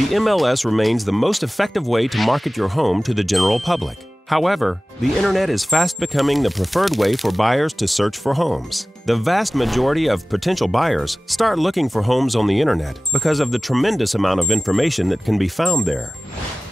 the MLS remains the most effective way to market your home to the general public. However, the internet is fast becoming the preferred way for buyers to search for homes. The vast majority of potential buyers start looking for homes on the internet because of the tremendous amount of information that can be found there.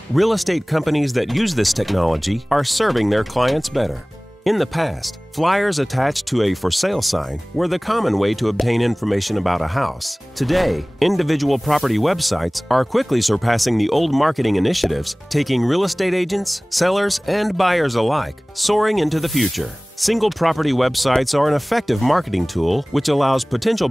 Real estate companies that use this technology are serving their clients better. In the past, flyers attached to a for sale sign were the common way to obtain information about a house. Today, individual property websites are quickly surpassing the old marketing initiatives, taking real estate agents, sellers, and buyers alike, soaring into the future. Single property websites are an effective marketing tool which allows potential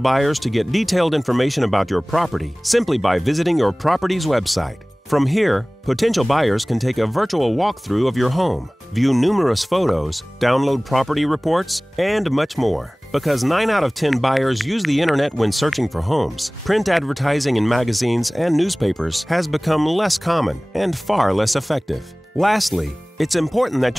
buyers to get detailed information about your property simply by visiting your property's website. From here, potential buyers can take a virtual walkthrough of your home, view numerous photos, download property reports, and much more. Because 9 out of 10 buyers use the internet when searching for homes, print advertising in magazines and newspapers has become less common and far less effective. Lastly, it's important that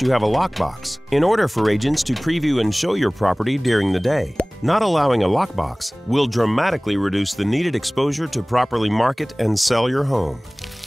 you have a lockbox in order for agents to preview and show your property during the day. Not allowing a lockbox will dramatically reduce the needed exposure to properly market and sell your home.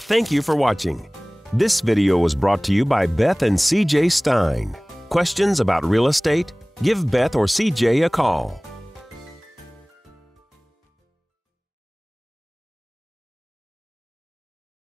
Thank you for watching. This video was brought to you by Beth and CJ Stein. Questions about real estate? Give Beth or CJ a call.